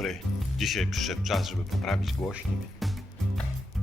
dobry. Dzisiaj przyszedł czas, żeby poprawić głośnik.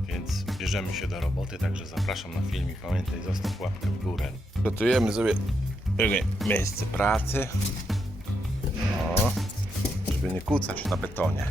Więc bierzemy się do roboty, także zapraszam na film i pamiętaj, zostaw łapkę w górę. Gotujemy sobie miejsce pracy. O, żeby nie kucać na betonie.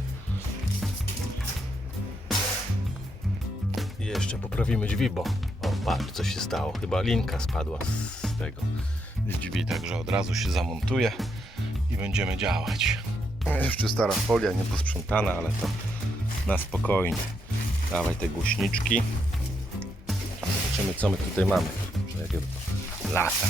I jeszcze poprawimy drzwi, bo o, patrz co się stało. Chyba linka spadła z tego z drzwi, także od razu się zamontuje i będziemy działać. Jeszcze stara folia nie posprzątana, ale to na spokojnie. Dawaj te głośniczki. Zobaczymy co my tutaj mamy. Jakie lata.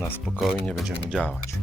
Na spokojnie będziemy działać.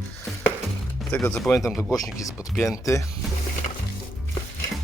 Z tego co pamiętam to głośnik jest podpięty.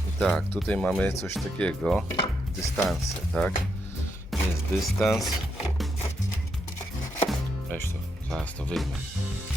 I tak, tutaj mamy coś takiego. Dystanse, tak? Jest dystans. Weź to, zaraz to wyjmę.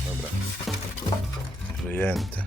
Dobra. Wyjęte.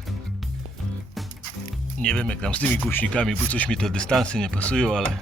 Nie wiem jak tam z tymi głośnikami, bo coś mi te dystansy nie pasują, ale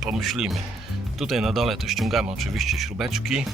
pomyślimy. Tutaj na dole to ściągamy oczywiście śrubeczki.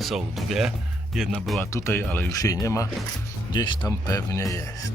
Są dwie. Jedna była tutaj, ale już jej nie ma. Gdzieś tam pewnie jest.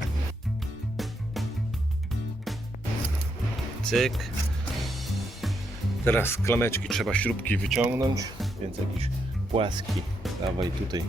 Cyk. Teraz z klameczki trzeba śrubki wyciągnąć, więc jakiś płaski. Dawaj tutaj.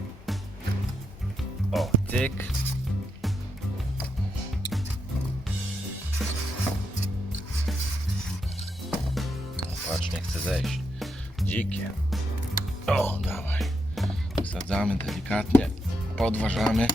O, tyk. Patrz, nie chce zejść. Dzikie. O, dawaj. Wsadzamy delikatnie, podważamy,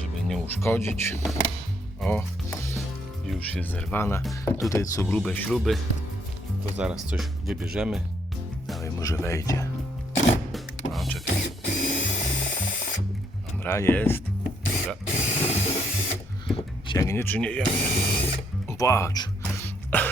żeby nie uszkodzić. O, już jest zerwana. Tutaj są grube śruby. To zaraz coś wybierzemy. Dawaj, może wejdzie. Dobra, jest. Dobra. Sięgnie czy nie sięgnie? Patrz.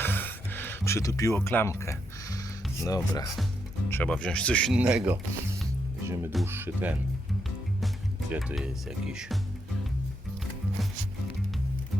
Przytupiło klamkę. Dobra. Trzeba wziąć coś innego. Weźmiemy dłuższy ten. Gdzie to jest jakiś?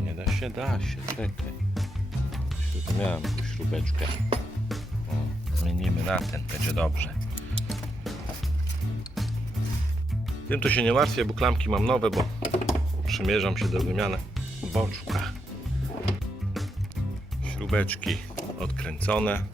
Nie da się, da się, czekaj. Miałem śrubeczkę. O, zmienimy na ten, będzie dobrze. Tym to się nie martwię, bo klamki mam nowe, bo przymierzam się do wymiany boczka. Śrubeczki odkręcone.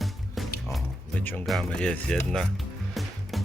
O, wyciągamy, jest jedna.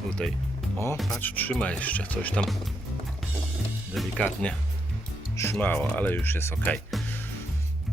Tutaj. O, patrz, trzyma jeszcze coś tam delikatnie trzymało, ale już jest ok.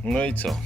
No i co?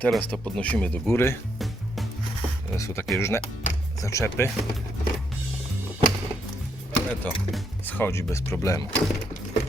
Teraz to podnosimy do góry. To są takie różne zaczepy. Ale to schodzi bez problemu.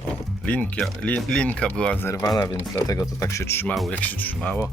O, linkia, li, linka była zerwana, więc dlatego to tak się trzymało, jak się trzymało.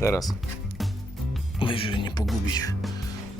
Teraz, żeby nie pogubić,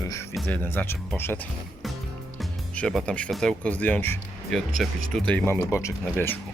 już widzę jeden zaczep poszedł. Trzeba tam światełko zdjąć i odczepić. Tutaj mamy boczek na wierzchu.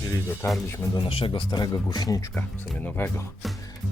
Czyli dotarliśmy do naszego starego głośniczka, w sumie nowego.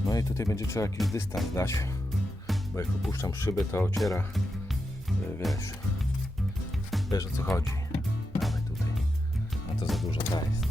No i tutaj będzie trzeba jakiś dystans dać, bo jak opuszczam szyby, to ociera, wiesz, wiesz o co chodzi. Dawaj tutaj. No to za dużo ta jest.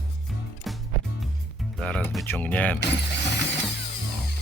Zaraz wyciągniemy.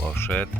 O, poszedł.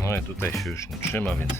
No i tutaj się już nie trzyma, więc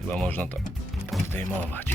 chyba można to podejmować.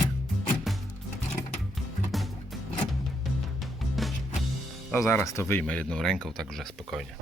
No zaraz to wyjmę jedną ręką, także spokojnie.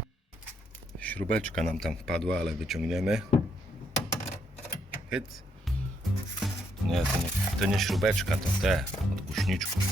Śrubeczka nam tam wpadła, ale wyciągniemy. Hyc. Nie, to nie, to nie śrubeczka, to te od głośniczków.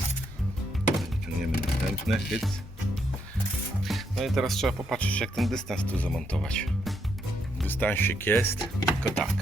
Wyciągniemy następne. Hyc. No i teraz trzeba popatrzeć, jak ten dystans tu zamontować. Dystansik jest, tylko tak.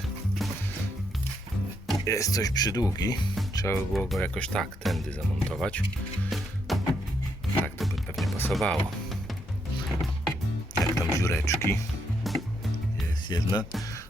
Jest coś przydługi. Trzeba by było go jakoś tak, tędy zamontować. Tak to by pewnie pasowało. Jak tam dziureczki. Jest jedna,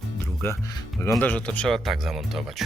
druga. Wygląda, że to trzeba tak zamontować.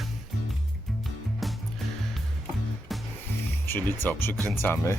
Czyli co, przykręcamy.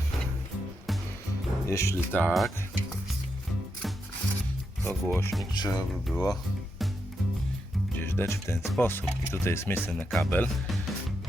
Jeśli tak, to głośnik trzeba by było gdzieś dać w ten sposób. I tutaj jest miejsce na kabel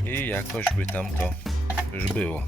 i jakoś by tam to już było.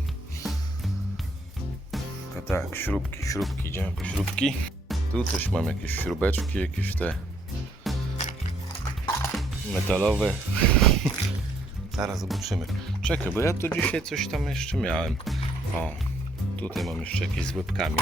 Tylko tak, śrubki, śrubki, idziemy po śrubki. Tu coś mam jakieś śrubeczki, jakieś te metalowe. Zaraz zobaczymy. Czekaj, bo ja tu dzisiaj coś tam jeszcze miałem. O, tutaj mam jeszcze jakieś z łebkami.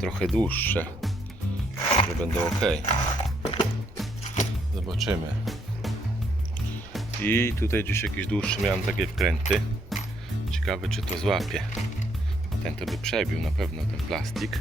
Trochę dłuższe. Że będą ok. Zobaczymy. I tutaj gdzieś jakieś dłuższe miałem takie wkręty. Ciekawe czy to złapie. Ten to by przebił na pewno ten plastik.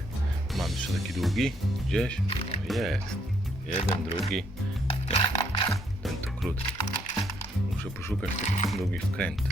Mam jeszcze taki długi. Gdzieś. O, jest. Jeden, drugi. Ten to krótki. Muszę poszukać tych długich wkrętów.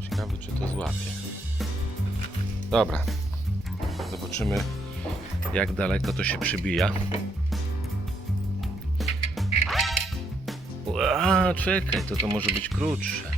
Ciekawe czy to złapie. Dobra. Zobaczymy jak daleko to się przybija. A, czekaj, to to może być krótsze.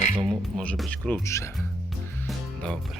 No to może być krótsze. Dobra,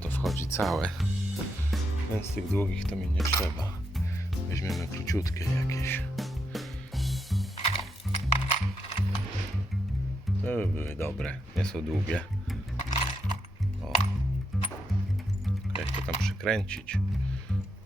to wchodzi całe. Więc tych długich to mi nie trzeba. Weźmiemy króciutkie jakieś. To by były dobre, nie są długie. O. Jak to tam przykręcić?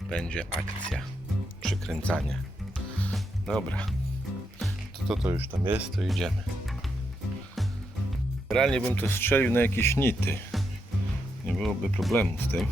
Będzie akcja. Przykręcanie. Dobra. To to, to już tam jest, to idziemy. Realnie bym to strzelił na jakieś nity. Nie byłoby problemu z tym.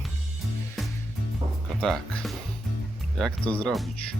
Tak. Jak to zrobić?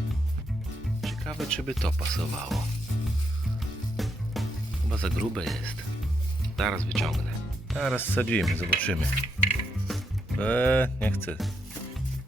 Ciekawe, czy by to pasowało. Chyba za grube jest. Zaraz wyciągnę. Zaraz sadzimy, zobaczymy. Eee, nie chcę.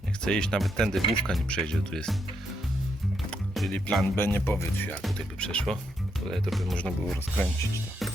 Nie chcę iść, nawet tędy główka nie przejdzie, tu jest. Czyli plan B nie powiedz się, a tutaj by przeszło. Tutaj to by można było rozkręcić. To.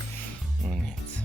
No nic.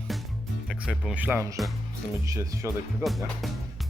Tak sobie pomyślałem, że w sumie dzisiaj jest środek tygodnia,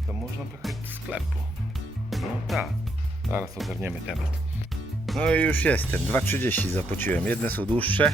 to można pojechać do sklepu. No tak. Zaraz ogarniemy temat. No i już jestem. 2,30 zapłaciłem. Jedne są dłuższe,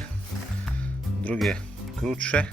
drugie krótsze.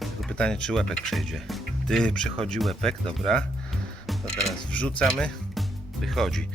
Tylko pytanie, czy łepek przejdzie. Ty przechodzi łepek, dobra. To teraz wrzucamy. Wychodzi.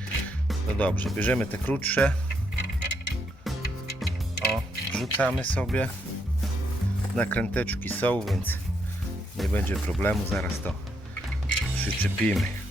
No dobrze, bierzemy te krótsze. O, wrzucamy sobie. Nakręteczki są, więc nie będzie problemu. Zaraz to przyczepimy.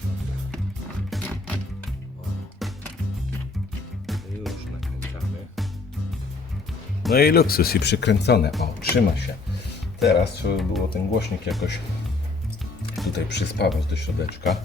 No i luksus i przykręcone. O, trzyma się. Teraz trzeba by było ten głośnik jakoś tutaj przyspawać do środeczka.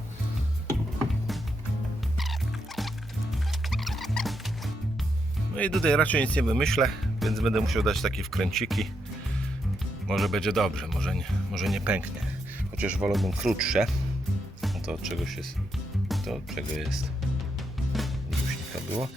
No i tutaj raczej nic nie wymyślę, więc będę musiał dać takie wkręciki. Może będzie dobrze, może nie, może nie pęknie. Chociaż wolałbym krótsze. No to od czegoś jest. To od czego jest? Głośnika było?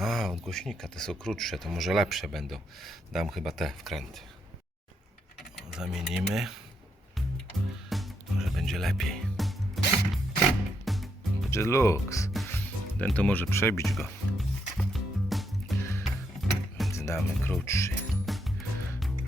A, od głośnika te są krótsze, to może lepsze będą. Dam chyba te wkręty. Zamienimy. Może będzie lepiej. Będzie luks. Ten to może przebić go. Więc damy krótszy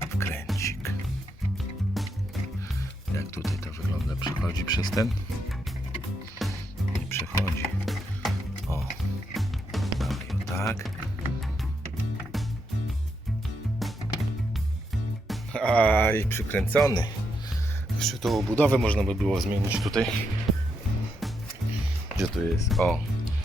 wkręcik. Jak tutaj to wygląda? Przechodzi przez ten? Nie przechodzi. Tak. A i przykręcony. Jeszcze tą obudowę można by było zmienić tutaj. Gdzie to jest? O,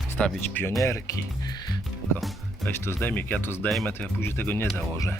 stawić pionierki. Tylko weź to zdejmij, jak ja to zdejmę, to ja później tego nie założę.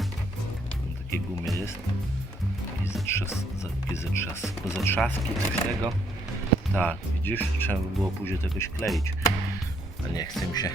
Takie gumy jest. I zatrzas, za- takie zatrzas, zatrzaski, coś tego. Tak, widzisz? Trzeba by było później to jakoś kleić. A nie chcę mi się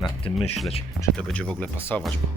nad tym myśleć, czy to będzie w ogóle pasować, bo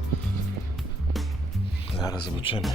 zaraz zobaczymy.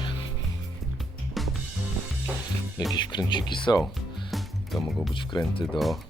Jakieś wkręciki są. To mogą być wkręty do.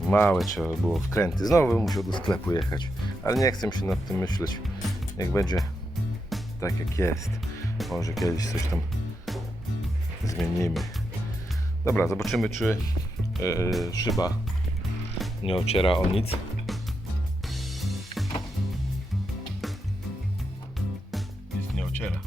Małe trzeba by było wkręty. Znowu bym musiał do sklepu jechać. Ale nie chcę się nad tym myśleć. Niech będzie tak jak jest. Może kiedyś coś tam zmienimy. Dobra, zobaczymy czy yy, szyba nie ociera o nic. Nic nie ociera.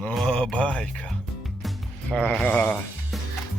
No, bajka. Ha, ha, ha.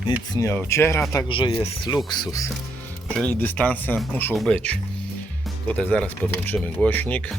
Nic nie ociera, także jest luksus. Czyli dystanse muszą być. Tutaj zaraz podłączymy głośnik.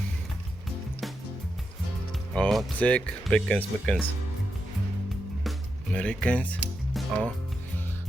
O, cyk, pykens, mykens. Myrykens. O,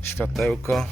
światełko.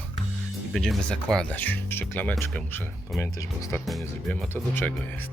I będziemy zakładać. Jeszcze klameczkę muszę pamiętać, bo ostatnio nie zrobiłem, a to do czego jest?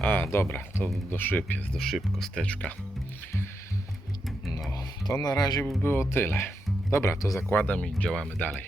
A, dobra, to do szyb jest, do szyb kosteczka. No, to na razie by było tyle. Dobra, to zakładam i działamy dalej.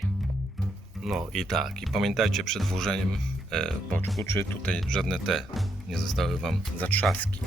No i tak, i pamiętajcie przed włożeniem e, boczku, czy tutaj żadne te nie zostały Wam zatrzaski.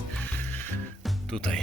Tutaj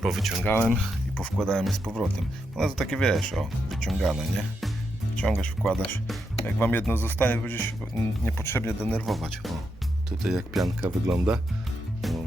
powyciągałem powkładałem je z powrotem. One to takie wiesz, o, wyciągane, nie? Wciągasz, wkładasz. Jak Wam jedno zostanie, to będzie się niepotrzebnie denerwować. O, tutaj jak pianka wygląda. No,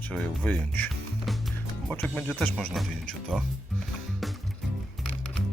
trzeba ją wyjąć. Boczek będzie też można wyjąć o to.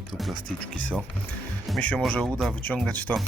Tu plastyczki są. Mi się może uda wyciągać to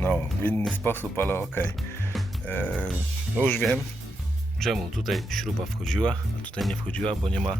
no, w inny sposób, ale okej. Eee, No już wiem, czemu tutaj śruba wchodziła, a tutaj nie wchodziła, bo nie ma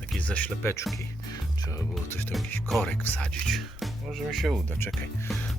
takiej zaślepeczki. Trzeba było coś tam, jakiś korek wsadzić. Może mi się uda, czekaj.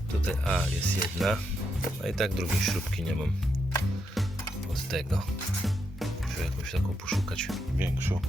Tutaj, a, jest jedna. No i tak drugiej śrubki nie mam. Od tego. Muszę jakąś taką poszukać większą.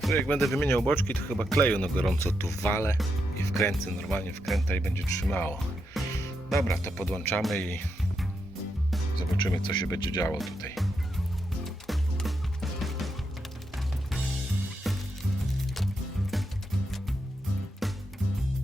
Tu jak będę wymieniał boczki, to chyba kleju na gorąco tu walę i wkręcę, normalnie wkręta i będzie trzymało. Dobra, to podłączamy i zobaczymy co się będzie działo tutaj.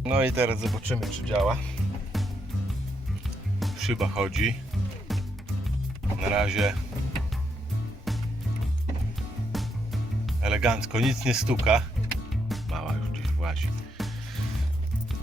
No i teraz zobaczymy czy działa. Szyba chodzi. Na razie elegancko, nic nie stuka. Mała już gdzieś włazi.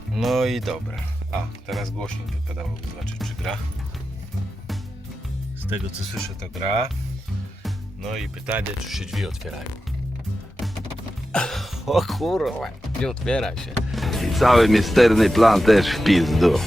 No i dobra. A, teraz głośnik wypadałoby zobaczyć, czy gra. Z tego co słyszę, to gra. No i pytanie, czy się drzwi otwierają. O kurwa, nie otwiera się. I cały misterny plan też w pizdu.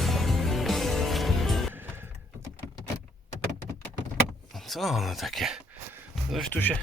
Co ono takie? Coś tu się...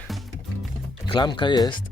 Klamka jest.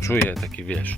Czuję taki, wiesz,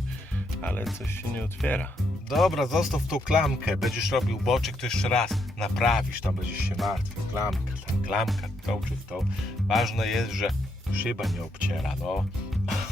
ale coś się nie otwiera. Dobra, zostaw tą klamkę. Będziesz robił boczek, to jeszcze raz naprawisz. Tam będziesz się martwił. Klamka, klamka, to czy w to. Ważne jest, że szyba nie obciera, no.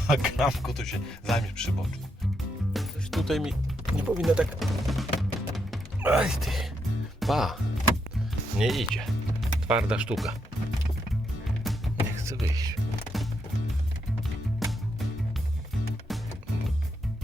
A klamką to się zajmiesz przy boczku. Coś tutaj mi nie powinno tak... Aj ty. Pa. Nie idzie. Twarda sztuka. Nie chcę wyjść.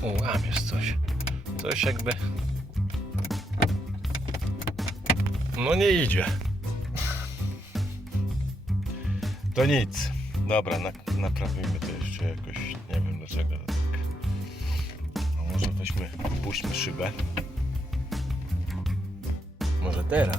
O, łamiesz coś. Coś jakby... No nie idzie. To nic. Dobra, na, naprawimy to jeszcze jakoś. Nie wiem dlaczego tak. A może weźmy, puśćmy szybę. Może teraz.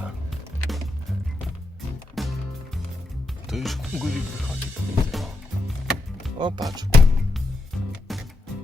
To już guzik wychodzi. O, patrz.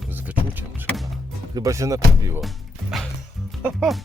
Z wyczuciem trzeba. Chyba się naprawiło.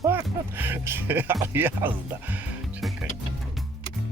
Ale jazda. Czekaj.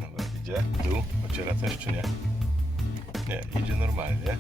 Dobra, idzie. Tu. Ociera coś czy nie? Nie, idzie normalnie.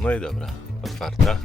No i dobra. Otwarta.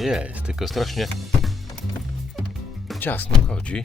Jest, tylko strasznie ciasno chodzi.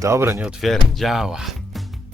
Dobra, nie otwieram, działa.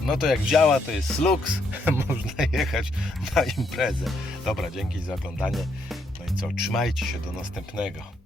No to jak działa, to jest lux. Można jechać na imprezę. Dobra, dzięki za oglądanie. No i co, trzymajcie się do następnego.